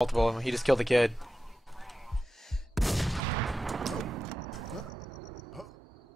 multiple of them. He just killed the kid.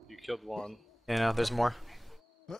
You killed one. You know, there's more. I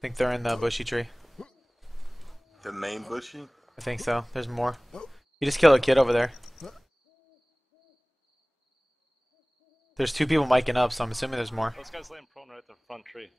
think they're in the bushy tree. The main bushy? I think so. There's more. You just killed a kid over there. There's two people miking up, so I'm assuming there's more. Those guys laying prone right at the front tree.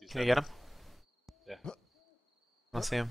He's Can you get him? Yeah. I don't see him.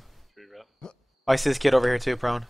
Tree rep. Oh, I see this kid over here too, prone.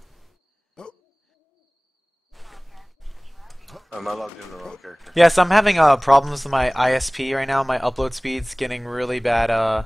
Am I logged in the wrong character? Yes, I'm having uh, problems with my ISP right now. My upload speed's getting really bad uh,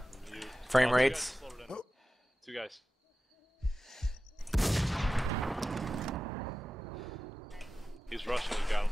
frame Oh, two rates. guys. Two guys. He's rushing. You got him.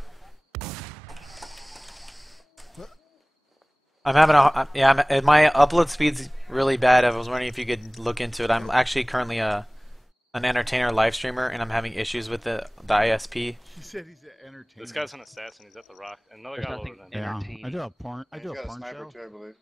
I'm having a uh, yeah. I'm, uh, my upload speed's really bad. I was wondering if you could look into it. I'm actually currently a an entertainer live streamer, and I'm having issues with the the ISP. He said he's an entertainer. This guy's an assassin. He's at the rock. Another There's guy nothing loaded in. in- yeah. I do a porn. I do He's a got a porn sniper show. too, I believe.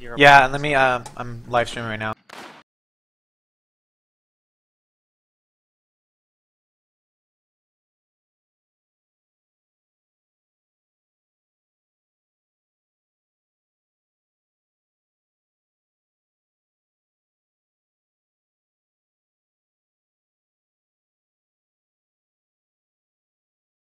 You're a Yeah, and let me. Uh, I'm live streaming right now.